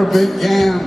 never began.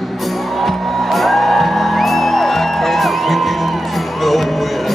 I can't begin to know it,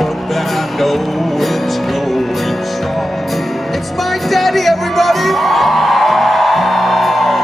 but then I know it's going strong. It's my daddy, everybody!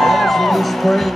Was in the spring,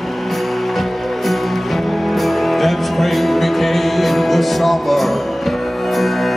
spring became the summer.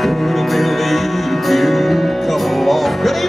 Couldn't believe you come along.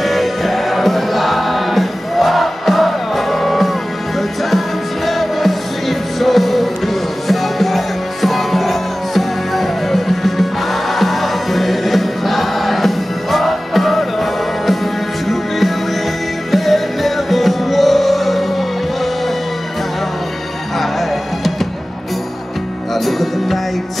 nights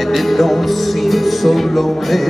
And it don't seem so lonely.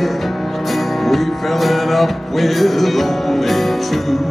We filling up with only two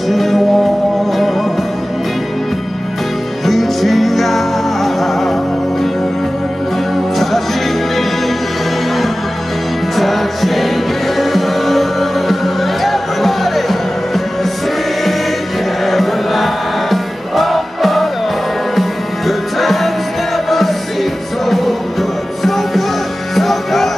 是我。